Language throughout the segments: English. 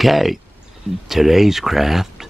Okay, today's craft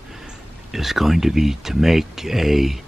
is going to be to make a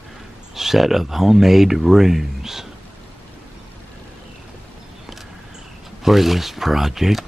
set of homemade runes. For this project,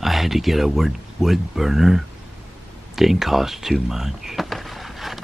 I had to get a wood, wood burner. Didn't cost too much,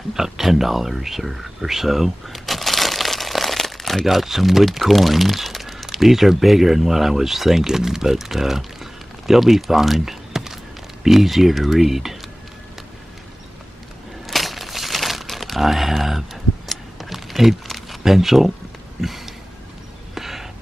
about $10 or, or so. I got some wood coins. These are bigger than what I was thinking, but uh, they'll be fine be easier to read. I have a pencil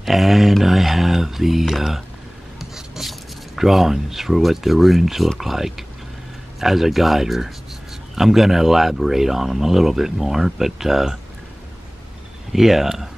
and I have the uh, drawings for what the runes look like as a guider. I'm going to elaborate on them a little bit more, but uh, yeah,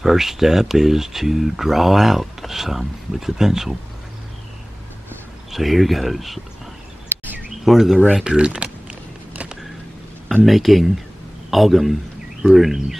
first step is to draw out some with the pencil. So here goes. For the record, I'm making Ogham runes.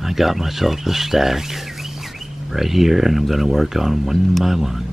I got myself a stack right here and I'm going to work on one by one.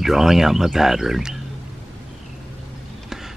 Drawing out my pattern.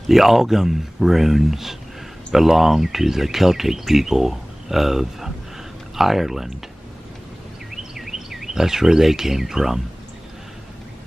The Ogham runes belong to the Celtic people of Ireland. That's where they came from.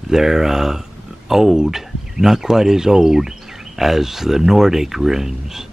They're uh, old, not quite as old as the Nordic runes,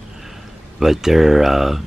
but they're uh,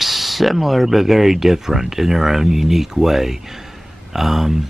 similar but very different in their own unique way. Um,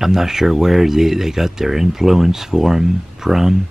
I'm not sure where they, they got their influence for them from.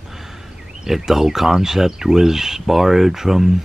If the whole concept was borrowed from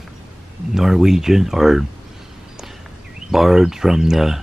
Norwegian or borrowed from the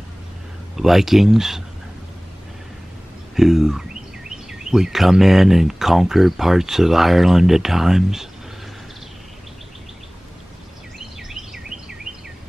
Vikings who would come in and conquer parts of Ireland at times.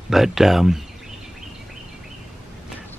But, um,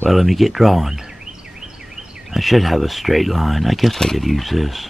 well, let me get drawn. I should have a straight line. I guess I could use this.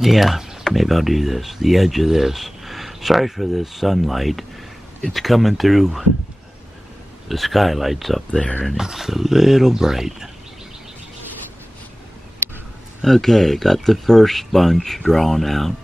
Yeah, maybe I'll do this. The edge of this. Sorry for this sunlight. It's coming through the skylights up there and it's a little bright. Okay, got the first bunch drawn out.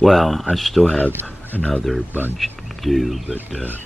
Well, I still have another bunch to do, but uh,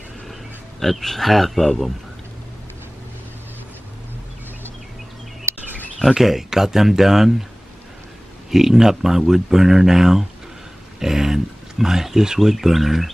that's half of them. Okay, got them done. Heating up my wood burner now. And my this wood burner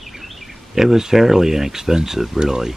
it was fairly inexpensive really.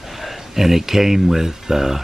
And it came with uh,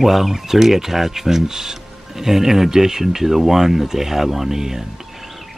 well three attachments in, in addition to the one that they have on the end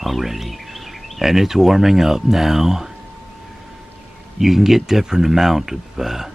already. And it's warming up now. You can get different amount of uh,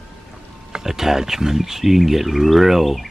attachments. You can get real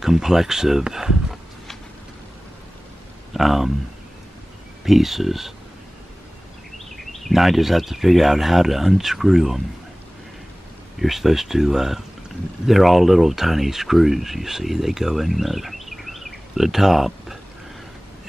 complexive um, pieces now I just have to figure out how to unscrew them. You're supposed to, uh, they're all little tiny screws, you see. They go in the, the top.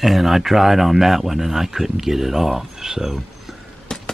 And I tried on that one and I couldn't get it off. So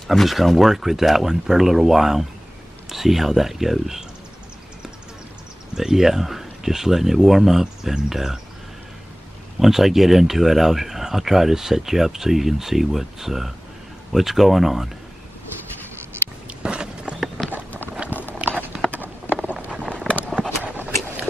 I'm just going to work with that one for a little while. See how that goes. But yeah, just letting it warm up and uh, once I get into it, I'll I'll try to set you up so you can see what's uh, what's going on.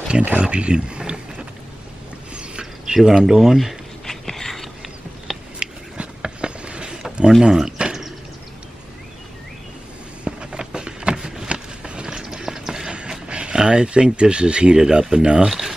Can't tell if you can see what I'm doing or not. I think this is heated up enough.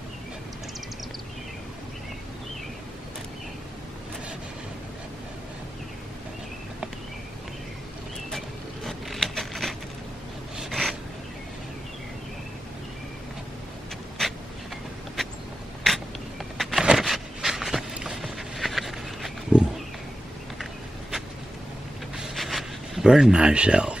Burn myself.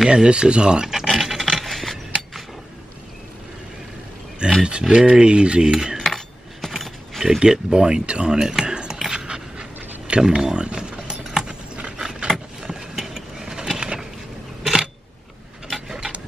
Yeah, this is hot. And it's very easy to get point on it. Come on.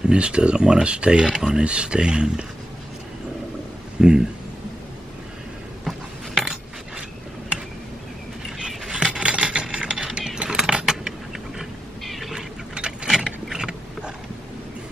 And this doesn't want to stay up on his stand. Hmm.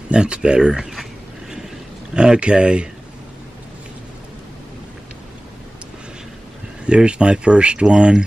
That's better. Okay. There's my first one.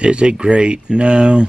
Is it great? No.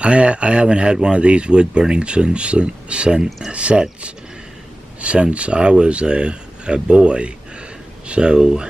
I I haven't had one of these wood burning sets since I was a, a boy. So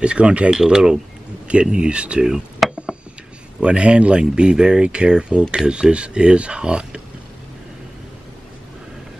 it's going to take a little getting used to. When handling, be very careful because this is hot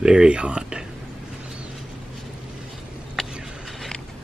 very hot.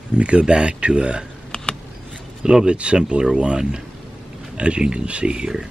Let me go back to a little bit simpler one, as you can see here.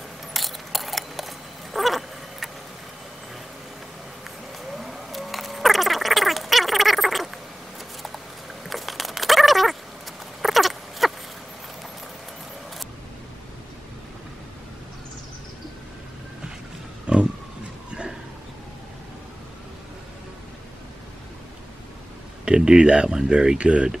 Didn't do that one very good.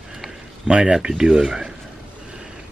Might have to do a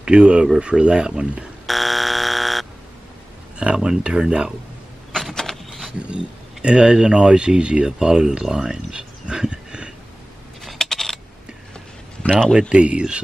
do-over for that one. That one turned out. It isn't always easy to follow the lines. Not with these.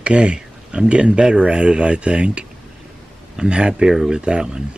Okay. I'm getting better at it, I think. I'm happier with that one.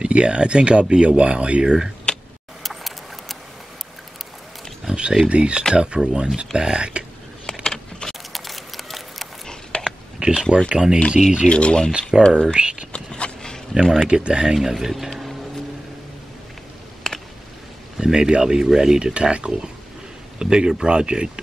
Yeah, I think I'll be a while here. I'll save these tougher ones back. Just work on these easier ones first. Then when I get the hang of it, then maybe I'll be ready to tackle a bigger project.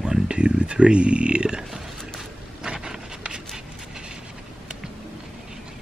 One, two, three.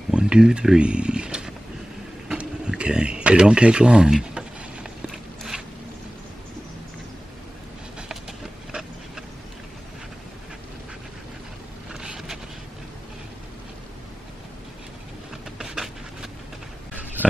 One, two, three. Okay, it don't take long.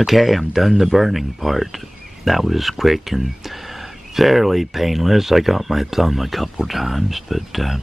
Okay, I'm done the burning part. That was quick and fairly painless. I got my thumb a couple times, but uh,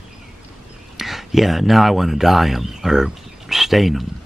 yeah, now I want to dye them or stain them.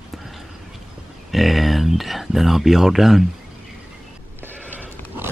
And then I'll be all done.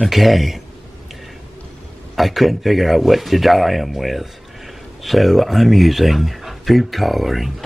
Okay. I couldn't figure out what to dye them with. So I'm using food coloring.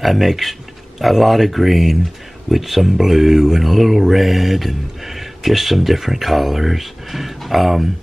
I mixed a lot of green with some blue and a little red and just some different colors. Um,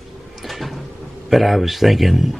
but I was thinking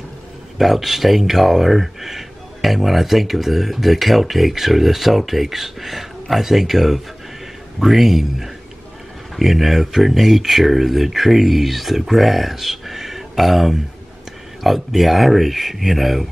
about stain color, and when I think of the, the Celtics or the Celtics, I think of green, you know, for nature, the trees, the grass. Um, uh, the Irish, you know,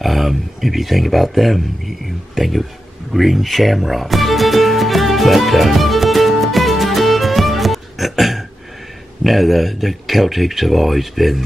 um, if you think about them, you think of green shamrock. But uh, no, the the Celtics have always been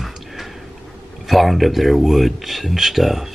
fond of their woods and stuff.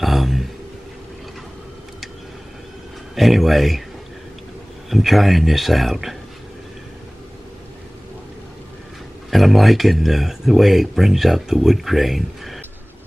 Um, Anyway, I'm trying this out. And I'm liking the, the way it brings out the wood grain.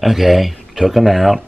Okay, took them out.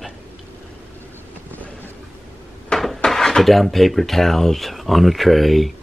Put down paper towels on a tray.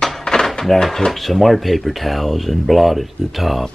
And I took some more paper towels and blotted the top.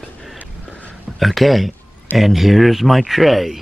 Okay, and here's my tray.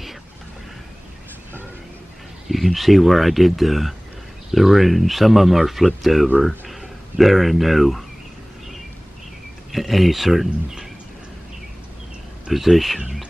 You can see where I did the, the runes. Some of them are flipped over. They're in no any certain position.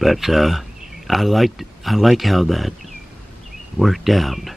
But uh, I liked I like how that worked out.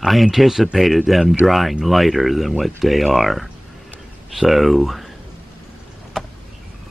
I anticipated them drying lighter than what they are. So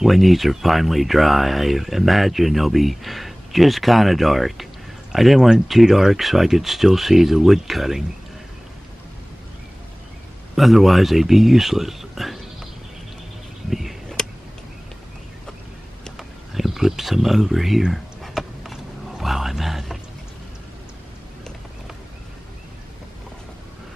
when these are finally dry, I imagine they'll be just kind of dark. I didn't want it too dark so I could still see the wood cutting. Otherwise, they'd be useless. I can flip some over here. Wow, I'm at it.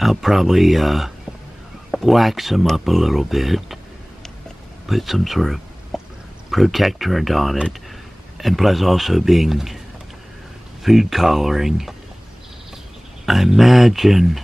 I'll probably uh, wax them up a little bit. Put some sort of protectorant on it. And plus also being food coloring, I imagine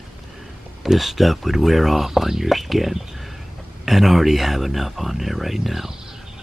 this stuff would wear off on your skin. And already have enough on there right now.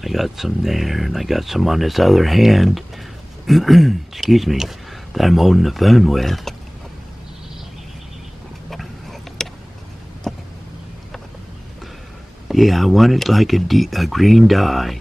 I got some there, and I got some on this other hand, excuse me, that I'm holding the phone with. Yeah, I wanted like a, a green dye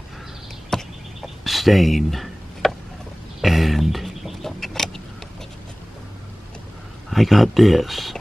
stain, and I got this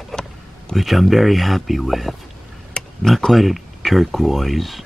which I'm very happy with. Not quite a turquoise,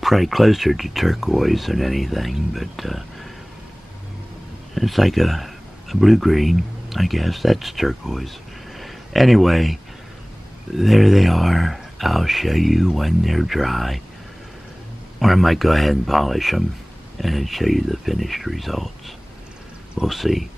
probably closer to turquoise than anything, but uh, it's like a, a blue-green, I guess. That's turquoise. Anyway, there they are. I'll show you when they're dry. Or I might go ahead and polish them and show you the finished results. We'll see.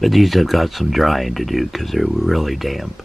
But these have got some drying to do because they're really damp.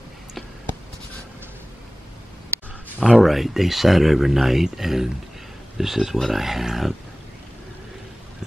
Alright, they sat overnight and this is what I have.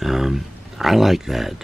Um, I like that.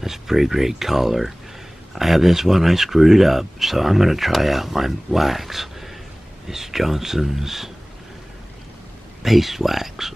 That's a pretty great color. I have this one I screwed up, so I'm going to try out my wax. It's Johnson's paste wax.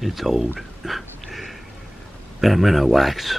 It's old. but I'm going to wax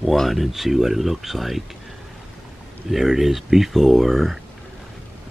one and see what it looks like. There it is before.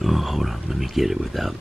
Oh, hold on. Let me get it without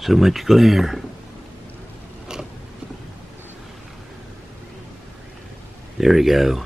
so much glare. There we go.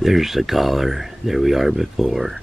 There's the collar. There we are before.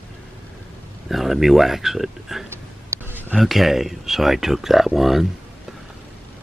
Now let me wax it. Okay, so I took that one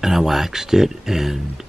and I waxed it and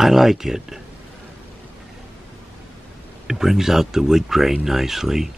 I like it. It brings out the wood grain nicely.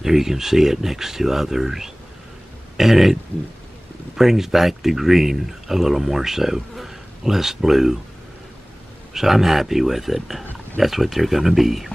There you can see it next to others. And it brings back the green a little more so, less blue. So I'm happy with it. That's what they're going to be.